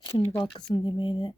Şimdi bal kızın yemeğini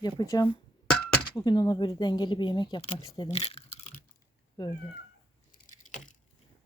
yapacağım. Bugün ona böyle dengeli bir yemek yapmak istedim. Böyle.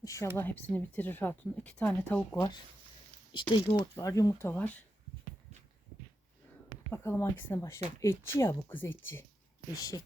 İnşallah hepsini bitirir hatun. İki tane tavuk var. İşte yoğurt var, yumurta var. Bakalım hangisine başlayalım. Etçi ya bu kız etçi. Eşek.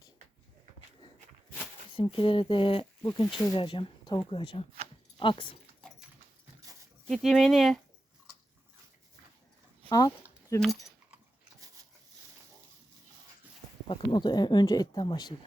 Bizimkilere de bugün şey vereceğim. Tavuk vereceğim. Aks. Git yemeğini ye. Al Zümrüt. Bakın o da ö- önce etten başladı.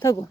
Tagu.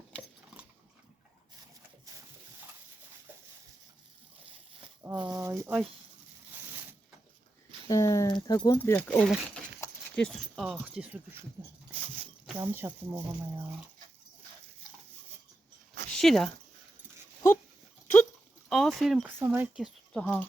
Ay ay. Ee, Tagun bir dakika oğlum. Cesur. Ah cesur düşürdü. Yanlış yaptım oğlana ya. Şila. Hop tut. Aferin kız sana ilk kez tuttu ha.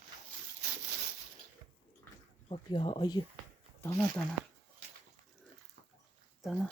Bak ya ayı. Dana dana. Dana.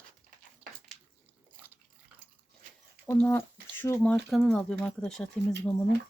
Ona şu markanın alıyorum arkadaşlar temiz mamanın.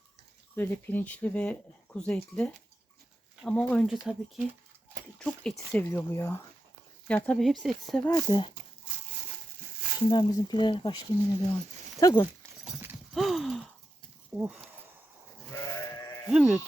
Böyle pirinçli ve kuzu etli. Ama önce tabii ki çok eti seviyor bu ya. Ya tabii hepsi eti sever de. Şimdi ben bizimkilere başlayayım yine devam. Tagun. of. Zümrüt.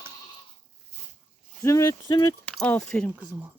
Zümrüt, Zümrüt. Aferin kızıma.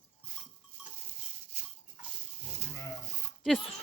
Cesur.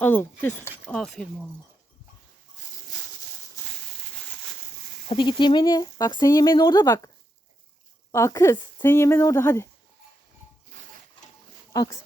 Al oğlum, cesur. Aferin oğluma. Hadi git yemeğini. Bak senin yemeğin orada bak. Bak kız, senin yemeğin orada hadi. Aks.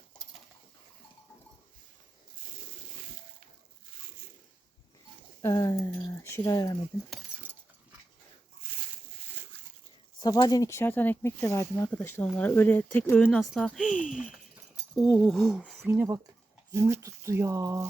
Ee, Şiraya vermedim. Sabahleyin ikişer tane ekmek de verdim arkadaşlar onlara. Öyle tek öğün asla. of yine bak zümrüt tuttu ya.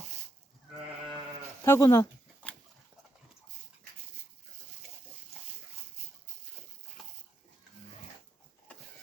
Tagon al.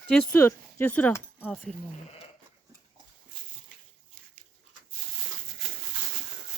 Cesur. Cesur al. Aferin oğlum.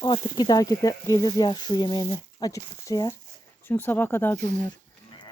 Artık gider gider gelir yer şu yemeğini. Acıktıkça yer. Çünkü sabah kadar durmuyor.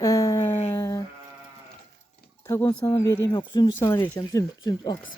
Ee, Tagon sana vereyim yok. Zümrüt sana vereceğim. Zümrüt, Zümrüt al kızım.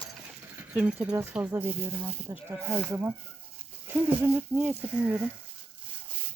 Zümrüt'e biraz fazla veriyorum arkadaşlar her zaman. Çünkü Zümrüt niyeyse bilmiyorum.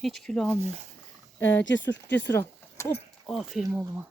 Hiç kilo almıyor. Ee, cesur, cesur al. Hop, aferin oğluma.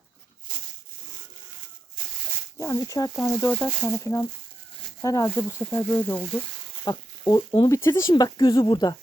Yani üçer tane, dörder tane falan herhalde bu sefer böyle oldu. O, onu bitirdi şimdi bak gözü burada.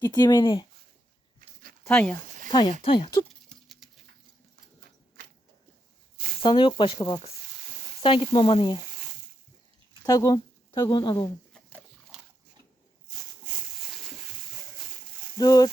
Git yemeğini. Tanya, Tanya, Tanya tut. Sana yok başka bak. Sen git mamanı ye. Tagon, Tagon al oğlum. Dur.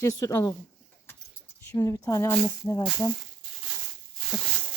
Cesur al oğlum. Şimdi bir tane annesine vereceğim.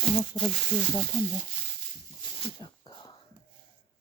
Ondan sonra bitiyor zaten de. Bir dakika.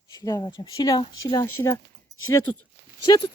Şila vereceğim. Şila, Şila, Şila. Şila tut. Şila tut.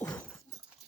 Of.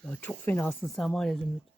Ya çok fenasın sen var ya Zümrüt.